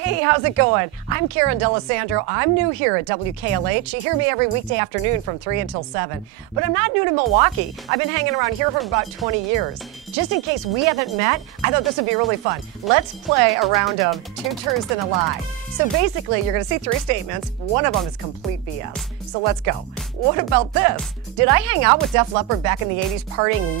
Hey, how's it going? I'm Karen Dalessandro. I'm new here at WKLH. You hear me every weekday afternoon from 3 until 7. But I'm not new to Milwaukee. I've been hanging around here for about 20 years. Just in case we haven't met, I thought this would be really fun. Let's play a round of two truths and a lie. So basically, you're going to see three statements. One of them is complete BS. So let's go. What about this? Did I hang out with Def Leppard back in the 80s partying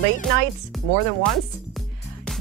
late nights more than once?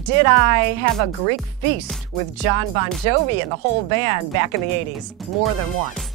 Did I have a Greek feast with John Bon Jovi and the whole band back in the 80s more than once?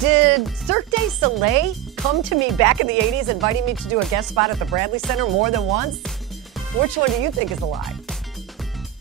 Did Cirque du Soleil come to me back in the 80s inviting me to do a guest spot at the Bradley Center more than once? Which one do you think is a lie?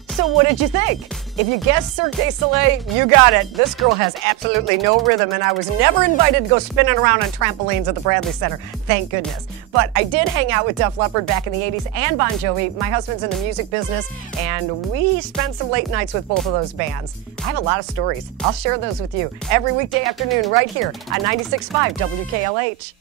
So what did you think? If you guessed Cirque du Soleil, you got it. This girl has absolutely no rhythm, and I was never invited to go spinning around on trampolines at the Bradley Center. Thank goodness. But I did hang out with Def Leppard back in the 80s and Bon Jovi. My husband's in the music business, and we spent some late nights with both of those bands. I have a lot of stories. I'll share those with you every weekday afternoon right here on 96.5 WKLH.